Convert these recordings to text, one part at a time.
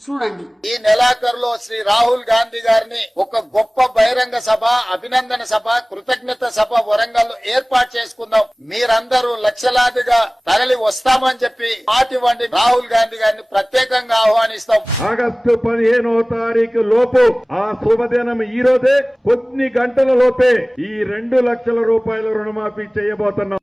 చూడండి. ఈ నెలాఖరులో శ్రీ రాహుల్ గాంధీ గారిని ఒక గొప్ప బహిరంగ సభ అభినందన సభ కృతజ్ఞత సభ వరంగల్లో ఏర్పాటు చేసుకుందాం. మీరందరూ లక్షలాదిగా తరలి వస్తామని చెప్పి మాటివ్వండి రాహుల్ గాంధీ గారిని ప్రత్యేకంగా ఆహ్వానిస్తాం. ఆగస్టు పదిహేనో తారీఖు లోపు ఆ శుభదినం ఈ రోజే కొన్ని గంటల లోపే ఈ రెండు లక్షల రూపాయల రుణమాఫీ చేయబోతున్నాం.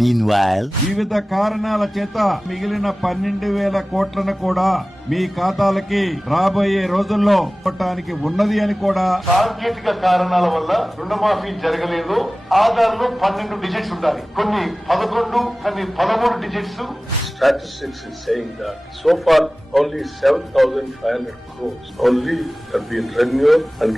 Meanwhile, వివిధ కారణాల చేత మిగిలిన పన్నెండు వేల కోట్లను కూడా మీ ఖాతాలకి రాబోయే రోజుల్లో కొట్టడానికి ఉన్నది అని కూడా సాంకేతిక కారణాల వల్ల రుణమాఫీ జరగలేదు. ఆధార్లో పన్నెండు డిజిట్స్ ఉండాలి. కొన్ని పదకొండు కొన్ని పదమూడు digits. Statistics is saying that so far only 7,500 crores only have been renewed and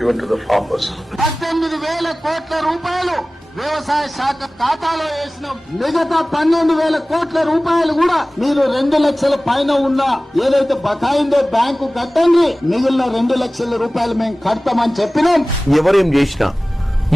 given to the farmers. పద్దెనిమిది వేల కోట్ల రూపాయలు వ్యవసాయ శాఖ ఖాతాలో వేసినాం మిగతా పన్నెండు వేల కోట్ల రూపాయలు కూడా మీరు రెండు లక్షల పైన ఉన్న ఏదైతే బకాయిందో బ్యాంకు కట్టండి మిగిలిన రెండు లక్షల రూపాయలు మేము కడతామని చెప్పినాం. ఎవరేం చేసినా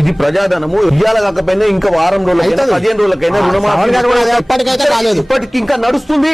ఇది ప్రజాధనము. ఇయ్యాల కాకపోయినా ఇంకా వారం రోజులకైనా పదిహేను రోజులకైనా రుణమాఫీ ఇప్పటికి ఇంకా నడుస్తుంది.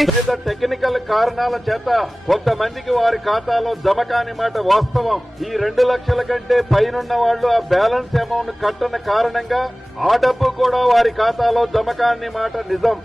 టెక్నికల్ కారణాల చేత కొంతమందికి వారి ఖాతాలో జమ కాని మాట వాస్తవం. ఈ రెండు లక్షల కంటే పైనున్న వాళ్ళు ఆ బ్యాలెన్స్ అమౌంట్ కట్టని కారణంగా ఆ డబ్బు కూడా వారి ఖాతాలో జమ కాని మాట నిజం.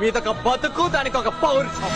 మీదొక బతుకు దానికి ఒక పౌరుషం.